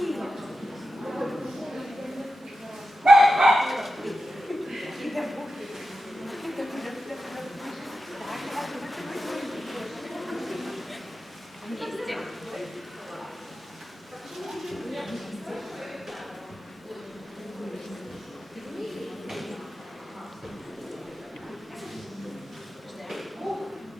sigue.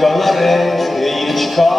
Канареєчка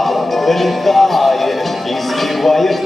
літає і співає в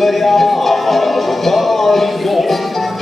горизонт.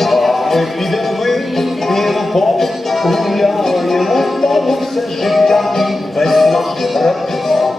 А ми підемо вип'ємо, гуляємо, тому все життя і весь наш разом.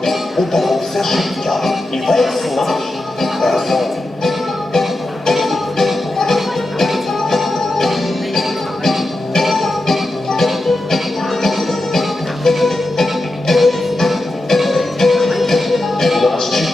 Тому все життя і весь наш разом.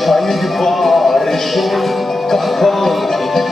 Чекають баришні, кохані,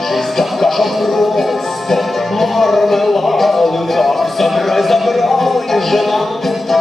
жизнь така ж просто, мармеладка, забирай, забирай, жена,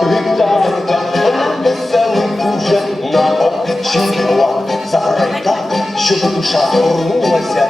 гітарка, нам веселий дуже навчила. Заграй так, щоб душа горнулася,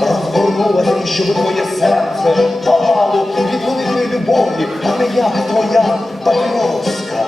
розгорнулася, щоб твоє серце пало від великої любові, а не як твоя патріоска.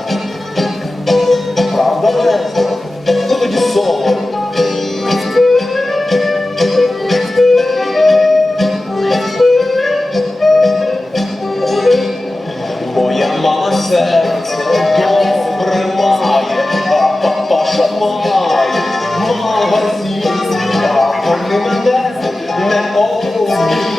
Правда, Лесно?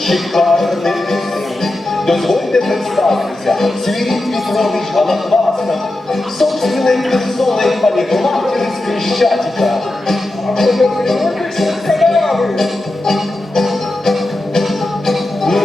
Шикарний світ. Дозвольте представитися, світ Вітрович Галахваста, собственной персоной полигматер из Крещатика. Ну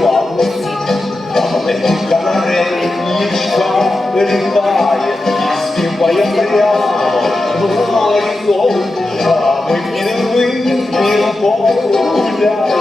літає. І співає прямо в горизонт, а ми у тому життя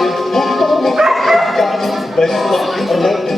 Mas